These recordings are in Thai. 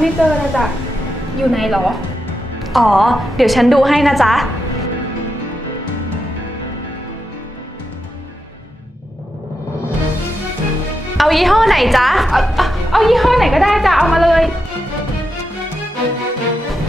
ไม่เจอนะจ๊ะ อยู่ไหนเหรอ อ๋อ เดี๋ยวฉันดูให้นะจ๊ะ เอายี่ห้อไหนจ๊ะ เอาเอาเอายี่ห้อไหนก็ได้จ้ะ เอามาเลย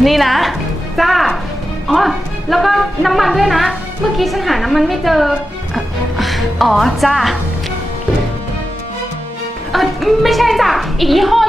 นี่นะ จ้า อ๋อ แล้วก็น้ำมันด้วยนะ เมื่อกี้ฉันหาน้ำมันไม่เจอ อ๋อ จ้า เออไม่ใช่จ้ะ อีกยี่ห้อ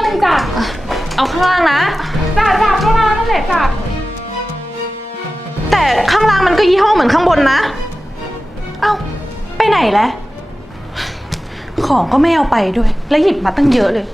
หนึ่งจ้ะ เอาข้างล่างนะ จ้าจ้าข้างล่างนั่นแหละจ้ะแต่ข้างล่างมันก็ยี่ห้อเหมือนข้างบนนะ เอ้า ไปไหนแล้ว ของก็ไม่เอาไปด้วย แล้วหยิบมาตั้งเยอะเลย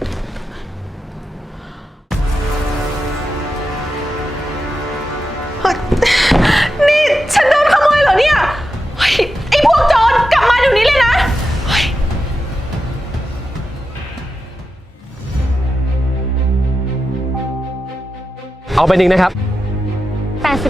เอาไปหนึ่งนะครับ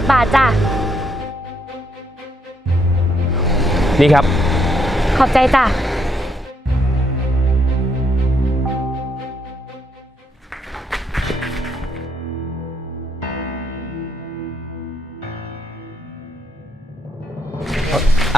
80 บาทจ้ะ นี่ครับ ขอบใจจ้ะ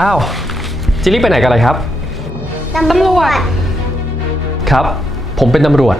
อ้าว จิลลี่ไปไหนกันเลยครับ ตำรวจ ครับ ผมเป็นตำรวจ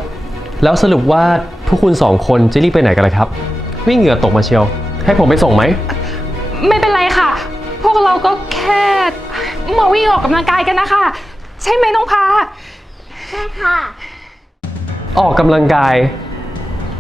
แล้วสรุปว่าพวกคุณสองคนจิลลี่ไปไหนกันเลยครับ วิ่งเหงื่อตกมาเชียว ให้ผมไปส่งไหม ไม่เป็นไรค่ะ พวกเราก็แค่มาวิ่งออกกำลังกายกันนะคะ ใช่ไหมน้องพา ใช่ค่ะ ออกกำลังกาย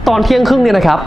ตอนเที่ยงครึ่งเนี่ยนะครับ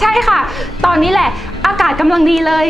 ใช่ค่ะ ตอนนี้แหละ อากาศกำลังดีเลย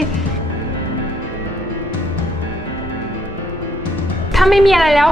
ถ้าไม่มีอะไรแล้ว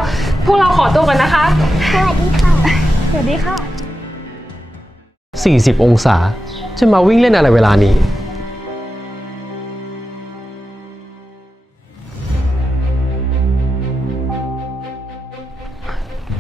พวกเราขอตัวกันนะคะ สวัสดีค่ะ สวัสดีค่ะ 40 องศา จะมาวิ่งเล่นอะไรเวลานี้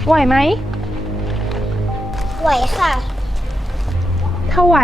ไหวไหม ไหวค่ะ ถ้าไหว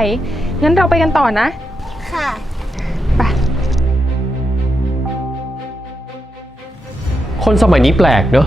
งั้นเราไปกันต่อนะ ค่ะ ไป คนสมัยนี้แปลกเนอะ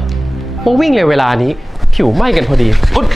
มาวิ่งเลยเวลานี้ ผิวไหม้กันพอดีอุ๊ย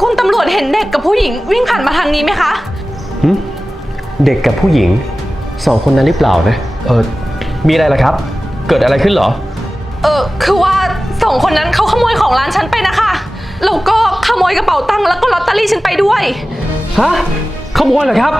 คุณตำรวจเห็นเด็กกับผู้หญิงวิ่งผ่านมาทางนี้ไหมคะ หึเด็กกับผู้หญิงสองคนนั้นหรือเปล่านะ เออมีอะไรล่ะครับ เกิดอะไรขึ้นเหรอ เออคือว่าสองคนนั้นเขาขโมยของร้านฉันไปนะคะแล้วก็ขโมยกระเป๋าตังค์แล้วก็ลอตเตอรี่ฉันไปด้วย ฮะขโมยเหรอครับ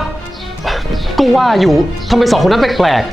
ก็ว่าอยู่ทำไมสองคนนั้นแปลก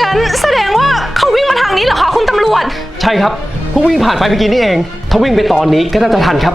งั้นแสดงว่าเขาวิ่งมาทางนี้เหรอคะคุณตำรวจ ๆใช่ครับ เพิ่งวิ่งผ่านไปเมื่อกี้นี่เอง ถ้าวิ่งไปตอนนี้ก็น่าจะทันครับ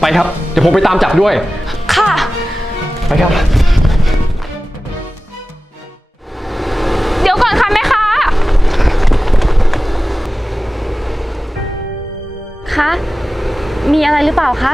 ไปครับ เดี๋ยวผมไปตามจับด้วย ค่ะ ไปครับ เดี๋ยวก่อนค่ะแม่ค้าคะมีอะไรหรือเปล่าคะ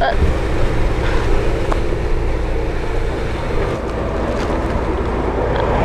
เอ่อ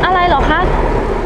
อะไรเหรอคะ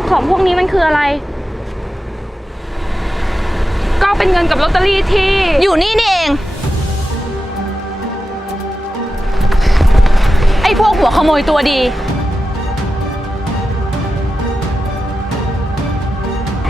ของพวกนี้มันคืออะไรก็ เป็นเงินกับลอตเตอรี่ที่ อยู่นี่นี่เอง ไอ้พวกหัวขโมยตัวดี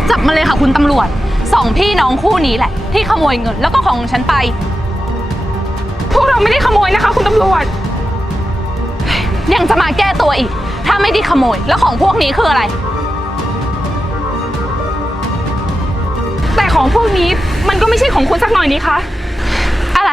จับมาเลยค่ะคุณตำรวจสองพี่น้องคู่นี้แหละ ที่ขโมยเงินแล้วก็ของของฉันไป พวกเราไม่ได้ขโมยนะคะ คุณตำรวจ ยังจะมาแก้ตัวอีก ถ้าไม่ได้ขโมยแล้วของพวกนี้คืออะไร ของพวกนี้มันก็ไม่ใช่ของคุณสักหน่อยนี่คะ อะไร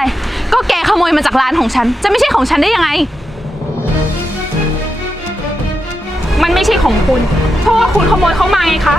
ก็แกขโมยมาจากร้านของฉัน จะไม่ใช่ของฉันได้ยังไง มันไม่ใช่ของคุณ เพราะว่าคุณขโมยเขามาไงคะ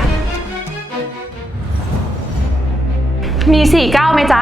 มีสี่เก้าไหมจ๊ะ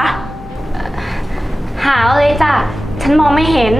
หาเอาเลยจ้ะ ฉันมองไม่เห็น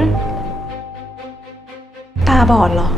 ตาบอดเหรอ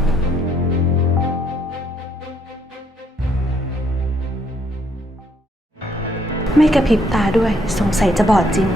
ไม่กระพริบตาด้วย สงสัยจะบอดจริง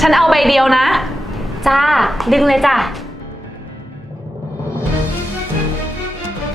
ฉันเอาใบเดียวนะ จ้า ดึงเลยจ้ะ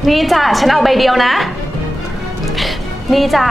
นี่จ้ะ ฉันเอาใบเดียวนะ นี่จ้ะ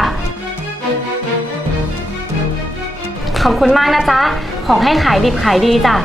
ขอบคุณมากนะจ๊ะ ของให้ขายดิบขายดีจ้ะ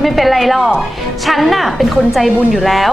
ไม่เป็นไรหรอก ฉันน่ะ เป็นคนใจบุญอยู่แล้ว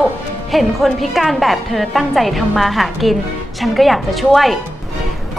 เเห็นคนพิการแบบเธอตั้งใจทำมาหากิน ฉันก็อยากจะช่วย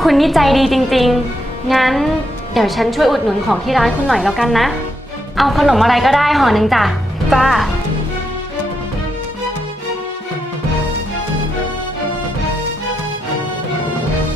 คุณนี่ใจดีจริงๆ งั้นเดี๋ยวฉันช่วยอุดหนุนของที่ร้านคุณหน่อยแล้วกันนะ เอาขนมอะไรก็ได้ห่อหนึ่งจ้ะ จ้า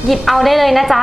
หยิบเอาได้เลยนะจ๊ะ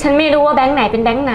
ฉันไม่รู้ว่าแบงค์ไหนเป็นแบงค์ไหน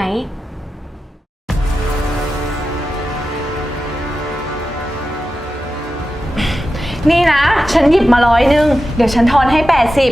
นี่นะ ฉันหยิบมาร้อยหนึง เดี๋ยวฉันทอนให้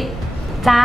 80จ้า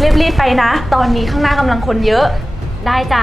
รีบๆไปนะ ตอนนี้ข้างหน้ากำลังคนเยอะ ได้จ้ะ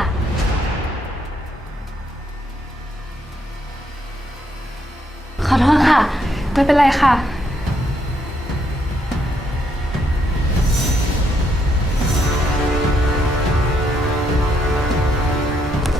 ขอโทษค่ะ ไม่เป็นไรค่ะ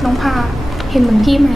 น้องพา เห็นเหมือนพี่ไหม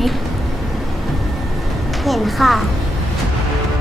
เห็นค่ะ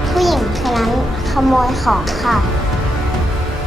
ผู้หญิงคนนั้นขโมยของค่ะ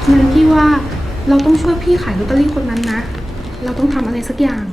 งั้นพี่ว่า เราต้องช่วยพี่ขายลอตเตอรี่คนนั้นนะ เราต้องทำอะไรสักอย่าง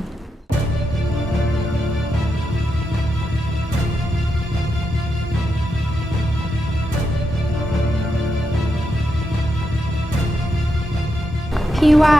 พี่ว่า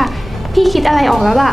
พี่คิดอะไรออกแล้วล่ะ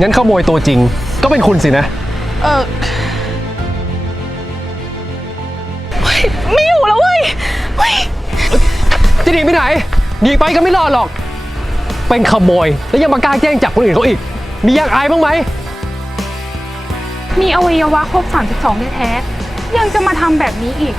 งั้นขโมยตัวจริง ก็เป็นคุณสินะ เออเฮ้ยไม่อยู่แล้วเว้ยเฮ้ยจะหนีไปไหน หนีไปก็ไม่รอดหรอก เป็นขโมย แล้วยังมากล้าแจ้งจับคนอื่นเขาอีก มีอยากอายบ้างไหม มีอวัยวะครบ 32แท้ๆยังจะมาทำแบบนี้อีก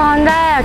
ตอนแรก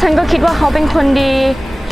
ฉันก็คิดว่าเขาเป็นคนดี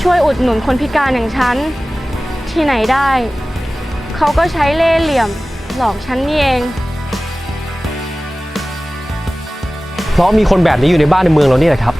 ช่วยอุดหนุนคนพิการอย่างฉัน ที่ไหนได้ เขาก็ใช้เล่ห์เหลี่ยมหลอกฉันนี่เอง เพราะมีคนแบบนี้อยู่ในบ้านในเมืองเรานี่แหละครับ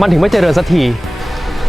มันถึงไม่เจริญสักที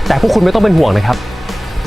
แต่พวกคุณไม่ต้องเป็นห่วงนะครับ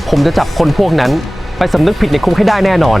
ผมจะจับคนพวกนั้นไปสำนึกผิดในคุกให้ได้แน่นอน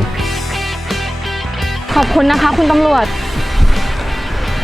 ขอบคุณนะคะ คุณตำรวจ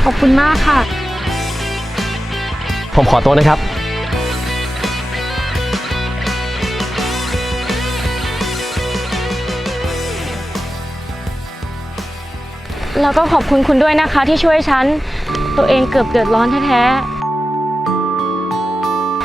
ขอบคุณมากค่ะ ผมขอตัวนะครับ แล้วก็ขอบคุณคุณด้วยนะคะที่ช่วยฉัน ตัวเองเกือบเดือดร้อนแท้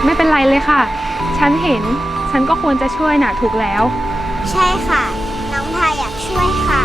ไม่เป็นไรเลยค่ะ ฉันเห็น ฉันก็ควรจะช่วยน่ะถูกแล้ว ใช่ค่ะ น้องพายอยากช่วยค่ะ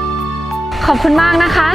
ๆ ขอบคุณมากนะคะ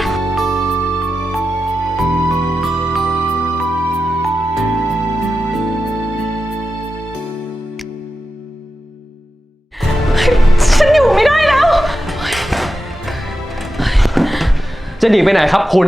จะหนีไปไหนครับคุณ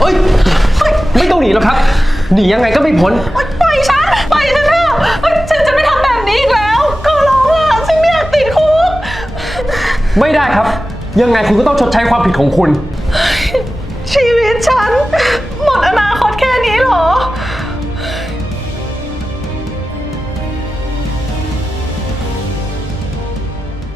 เอ้ย ไม่ต้องหนีหรอกครับ หนียังไงก็ไม่พ้นปล่อยฉันปล่อยฉันเถอะเฮ้ยฉันจะไม่ทำแบบนี้อีกแล้วก็ร้องอะฉันไม่อยากติดคุก ไม่ได้ครับ ยังไงคุณก็ต้องชดใช้ความผิดของคุณ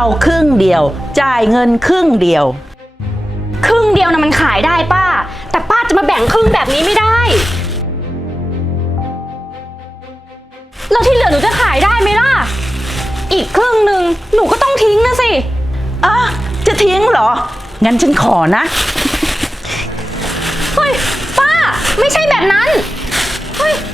เอาครึ่งเดียว จ่ายเงินครึ่งเดียว ครึ่งเดียวนะมันขายได้ป้า แต่ป้าจะมาแบ่งครึ่งแบบนี้ไม่ได้ แล้วที่เหลือหนูจะขายได้ไหมล่ะ อีกครึ่งหนึ่งหนูก็ต้องทิ้งนะสิ อะ จะทิ้งเหรอ งั้นฉันขอนะ เฮ้ย ป้า ไม่ใช่แบบนั้น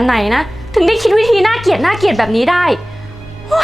แบบไหนนะ ถึงได้คิดวิธีน่าเกลียดน่าเกลียดแบบนี้ได้โอ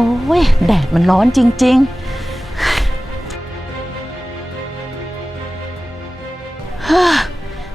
้ยแดดมันร้อนจริง ๆ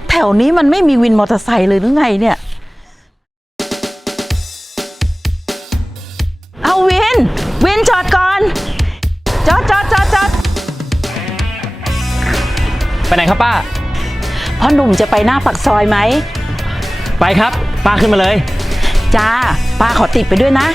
แถวนี้มันไม่มีวินมอเตอร์ไซค์เลยหรือไงเนี่ย จอดก่อน จอดจอดจอดจอดไปไหนครับป้า พ่อหนุ่มจะไปหน้าปักซอยไหม ไปครับ ป้าขึ้นมาเลย จ้า ป้าขอติดไปด้วยนะ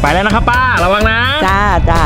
ไปแล้วนะครับป้า ระวังนะ จ้าจ้า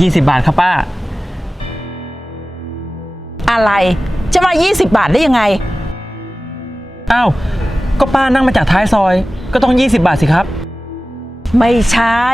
20 บาทครับป้า อะไรจะมา 20 บาทได้ยังไง อ้าว ก็ป้านั่งมาจากท้ายซอย ก็ต้อง 20 บาทสิครับ ไม่ใช่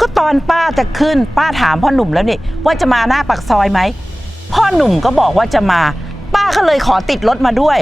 ก็ตอนป้าจะขึ้นป้าถามพ่อหนุ่มแล้วนี่ว่าจะมาหน้าปักซอยไหมพ่อหนุ่มก็บอกว่าจะมา ป้าก็เลยขอติดรถมาด้วย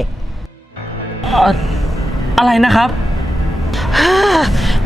อะไรนะครับ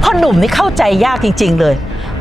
พ่อหนุ่มนี่เข้าใจยากจริง ๆ เลย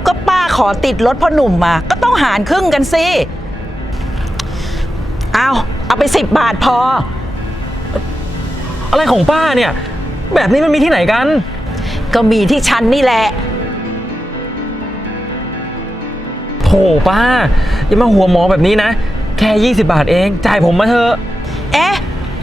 ก็ป้าขอติดรถพ่อหนุ่มมา ก็ต้องหารครึ่งกันสิ เอาเอาไปสิบบาทพอ อะไรของป้าเนี่ย แบบนี้มันมีที่ไหนกัน ก็มีที่ฉันนี่แหละ โถป้า อย่ามาหัวหมอแบบนี้นะ แค่ 20 บาทเอง จ่ายผมมาเถอะ เอ๊ะ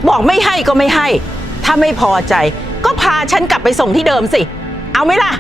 บอกไม่ให้ก็ไม่ให้ ถ้าไม่พอใจ ก็พาฉันกลับไปส่งที่เดิมสิ เอาไหมล่ะ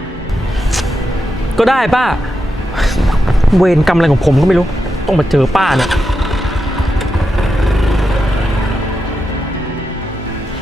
ก็ได้ป้า เวรกรรมอะไรของผมก็ไม่รู้ ต้องมาเจอป้าเนี่ย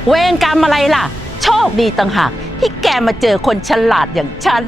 เวรกรรมอะไรล่ะ โชคดีต่างหากที่แกมาเจอคนฉลาดอย่างฉัน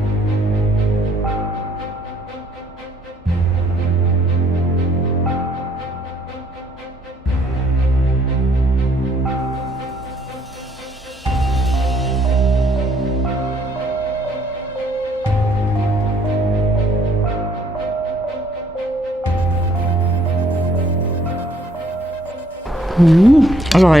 อร่อย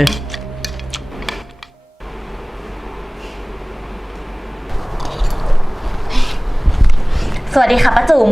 สวัสดีค่ะป้าจุ๋ม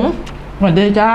สวัสดีจ้า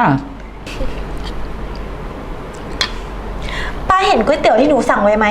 ป้าเห็นก๋วยเตี๋ยวที่หนูสั่งไว้ไหม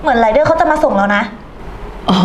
เหมือนไรเดอร์เขาจะมาส่งแล้วนะ อ๋อ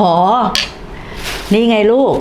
นี่ไงลูก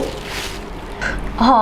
อ๋อ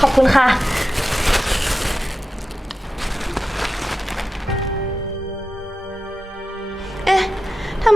ขอบคุณค่ะ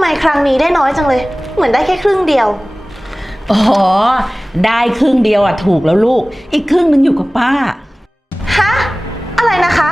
มครั้งนี้ได้น้อยจังเลย เหมือนได้แค่ครึ่งเดียว อ๋อ ได้ครึ่งเดียวอะถูกแล้วลูก อีกครึ่งหนึงอยู่กับป้า ฮะ อะไรนะคะ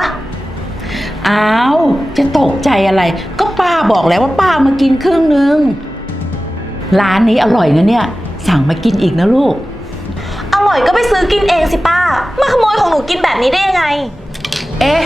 อ้าว จะตกใจอะไร ก็ป้าบอกแล้วว่าป้ามากินครึ่งหนึง ร้านนี้อร่อยนะเนี่ย สั่งมากินอีกนะลูก อร่อยก็ไปซื้อกินเองสิป้า มาขโมยของหนูกินแบบนี้ได้ยังไง เอ๊ะ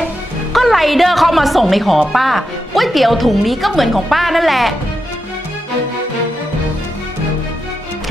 ก็ไรเดอร์เขามาส่งในหอป้าก๋วยเตี๋ยวถุงนี้ก็เหมือนของป้านั่นแหละ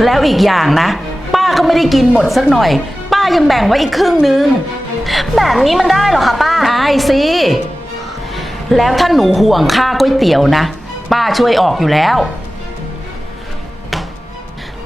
แล้วอีกอย่างนะ ป้าก็ไม่ได้กินหมดสักหน่อย ป้ายังแบ่งไว้อีกครึ่งนึง แบบนี้มันได้เหรอคะป้า ได้สิ แล้วถ้าหนูห่วงค่าก๋วยเตี๋ยวนะ ป้าช่วยออกอยู่แล้ว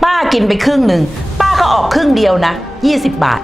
ป้ากินไปครึ่งหนึ่ง ป้าก็ออกครึ่งเดียวนะ 20 บาท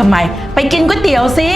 ทำไม ไปกินก๋วยเตี๋ยวสิ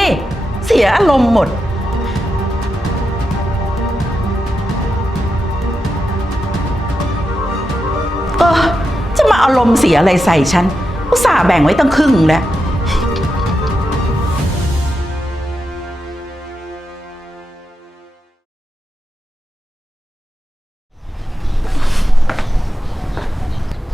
เสียอารมณ์หมด เออ จะมาอารมณ์เสียอะไรใส่ฉัน อุตส่าห์แบ่งไว้ตั้งครึ่งแล้ว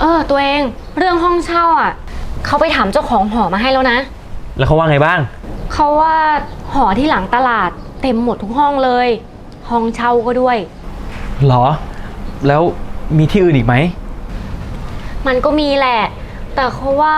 เออตัวเองเรื่องห้องเช่าอะ เขาไปถามเจ้าของหอมาให้แล้วนะ แล้วเขาว่าไงบ้าง เขาว่าหอที่หลังตลาดเต็มหมดทุกห้องเลย ห้องเช่าก็ด้วย หรอ แล้วมีที่อื่นอีกไหม มันก็มีแหละ แต่เขาว่า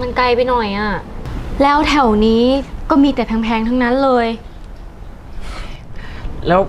มันไกลไปหน่อยอะแล้วแถวนี้ก็มีแต่แพงๆทั้งนั้นเลย แล้ว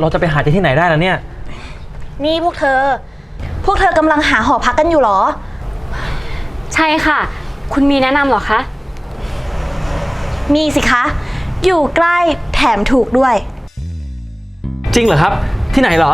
เราจะไปหาที่ไหนได้ล่ะเนี่ย นี่พวกเธอ พวกเธอกำลังหาหอพักกันอยู่เหรอ ใช่ค่ะ คุณมีแนะนำเหรอคะ มีสิคะ อยู่ใกล้แถมถูกด้วย จริงเหรอครับ ที่ไหนเหรอ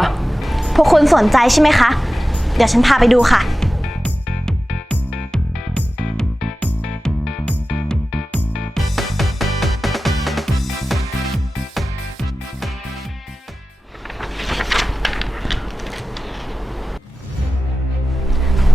พวกคุณสนใจใช่ไหมคะ เดี๋ยวฉันพาไปดูค่ะ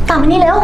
ตามมานี่เร็ว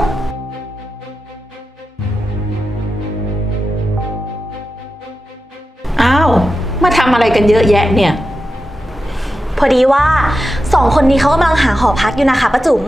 มาทำอะไรกันเยอะแยะเนี่ย พอดีว่าสองคนนี้เขากำลังหาหอพักอยู่นะคะป้าจุ๋ม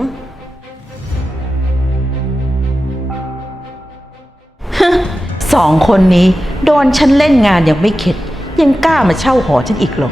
สองคนนี้โดนฉันเล่นงานยังไม่เข็ด ยังกล้ามาเช่าหอฉันอีกเหรอ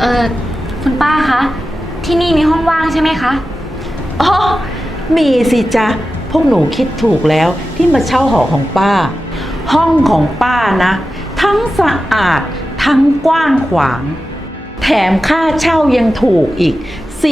เออคุณป้าคะ ที่นี่มีห้องว่างใช่ไหมคะ อ๋อ มีสิจ๊ะ พวกหนูคิดถูกแล้วที่มาเช่าหอของป้า ห้องของป้านะ ทั้งสะอาดทั้งกว้างขวาง แถมค่าเช่ายังถูกอีก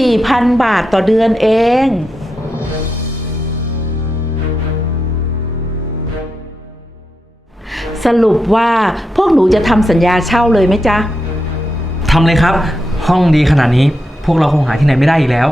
4,000 บาทต่อเดือนเอง สรุปว่าพวกหนูจะทำสัญญาเช่าเลยไหมจ๊ะ ทำเลยครับ ห้องดีขนาดนี้ พวกเราคงหาที่ไหนไม่ได้อีกแล้ว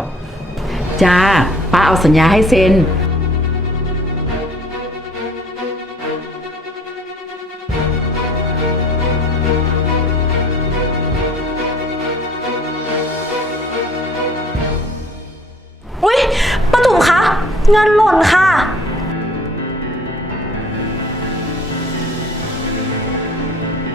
จ้าป้าเอาสัญญาให้เซ็น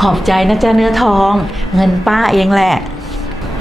ขอบใจนะจ๊ะเนื้อทอง เงินป้าเองแหละ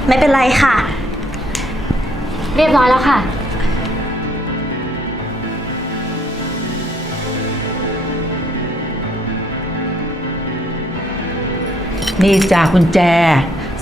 ไม่เป็นไรค่ะ เรียบร้อยแล้วค่ะ นี่จ้ากุญแจ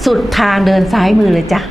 สุดทางเดินซ้ายมือเลยจ้ะ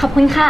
ขอบคุณค่ะ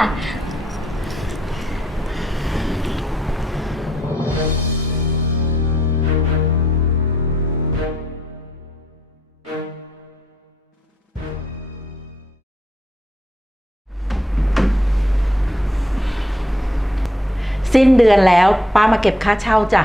สิ้นเดือนแล้วป้ามาเก็บค่าเช่าจ้ะ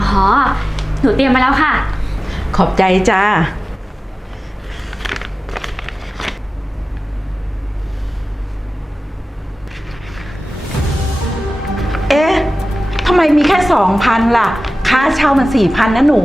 อ๋อ หนูเตรียมมาแล้วค่ะ ขอบใจจ้า เอ๊ะทำไมมีแค่สองพันล่ะ ค่าเช่ามันสี่พันนะหนู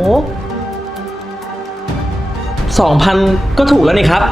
2,000 ก็ถูกแล้วนี่ครับ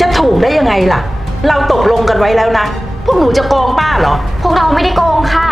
จะถูกได้ยังไงล่ะ เราตกลงกันไว้แล้วนะ พวกหนูจะโกงป้าเหรอ พวกเราไม่ได้โกงค่ะ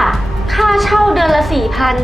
ค่าเช่าเดือนละสี่พัน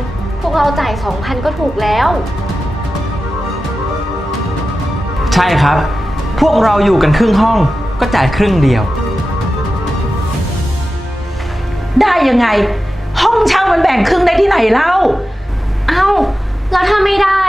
พวกเราจ่ายสองพันก็ถูกแล้ว ใช่ครับ พวกเราอยู่กันครึ่งห้องก็จ่ายครึ่งเดียว ได้ยังไง ห้องเช่ามันแบ่งครึ่งได้ที่ไหนเล่า เอ้า แล้วถ้าไม่ได้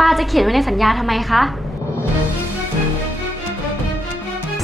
ป้าจะเขียนไว้ในสัญญาทำไมคะ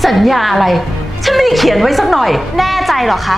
สัญญาอะไร ฉันไม่ได้เขียนไว้สักหน่อย แน่ใจเหรอคะ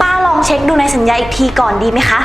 ป้าลองเช็คดูในสัญญาอีกทีก่อนดีไหมคะ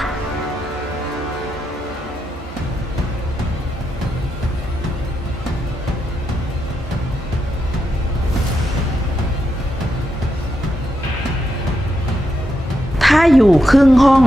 ถ้าอยู่ครึ่งห้อง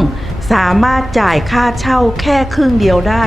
สามารถจ่ายค่าเช่าแค่ครึ่งเดียวได้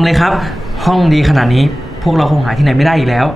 ำเลยครับ ห้องดีขนาดนี้ พวกเราคงหาที่ไหนไม่ได้อีกแล้ว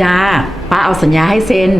จ้าป้าเอาสัญญาให้เซ็น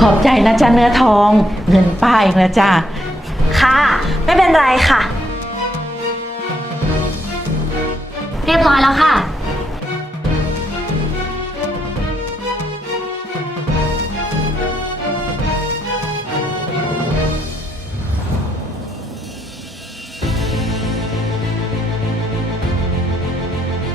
ขอบใจนะจ๊ะเนื้อทอง เงินป้าเองนะจ้ะค่ะ ไม่เป็นไรค่ะ เรียบร้อยแล้วค่ะ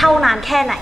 ช่านานแค่ไหน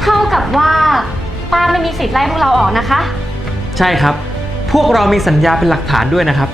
เท่ากับว่าป้าไม่มีสิทธิ์ไล่พวกเราออกนะคะ ใช่ครับ พวกเรามีสัญญาเป็นหลักฐานด้วยนะครับ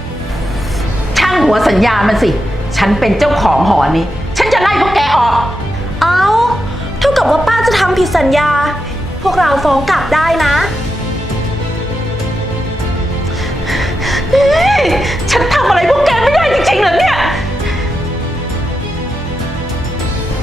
ช่างหัวสัญญามันสิ ฉันเป็นเจ้าของหอนี้ ฉันจะไล่พวกแกออก เอาเท่ากับว่าป้าจะทำผิดสัญญา พวกเราฟ้องกลับได้นะเฮ้ยฉันทำอะไรพวกแกไม่ได้จริงๆเหรอเนี่ย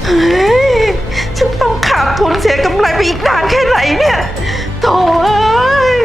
เฮ้ยฉันต้องขาดทุนเสียกำไรไปอีกนานแค่ไหนเนี่ยโถ่เอ้ย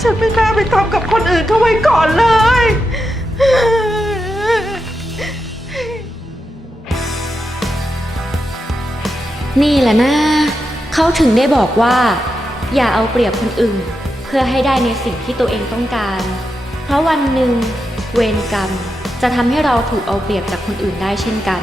ฉันไม่น่าไปทำกับคนอื่นเขาไว้ก่อนเลย นี่แหละนะเขาถึงได้บอกว่า อย่าเอาเปรียบคนอื่น เพื่อให้ได้ในสิ่งที่ตัวเองต้องการ เพราะวันหนึ่งเวรกรรมจะทำให้เราถูกเอาเปรียบจากคนอื่นได้เช่นกัน